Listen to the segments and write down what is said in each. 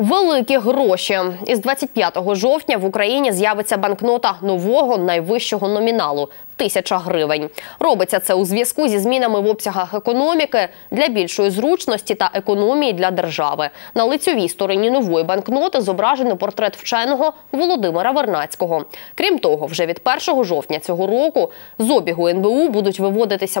Великі гроші із 25 жовтня в Україні з'явиться банкнота нового найвищого номіналу тисяча гривень. Робиться це у зв'язку зі змінами в обсягах економіки для більшої зручності та економії для держави. На лицьовій стороні нової банкноти зображено портрет вченого Володимира Вернацького. Крім того, вже від 1 жовтня цього року з обігу НБУ будуть виводитися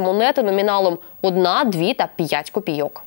монети номіналом 1, 2 та 5 копійок.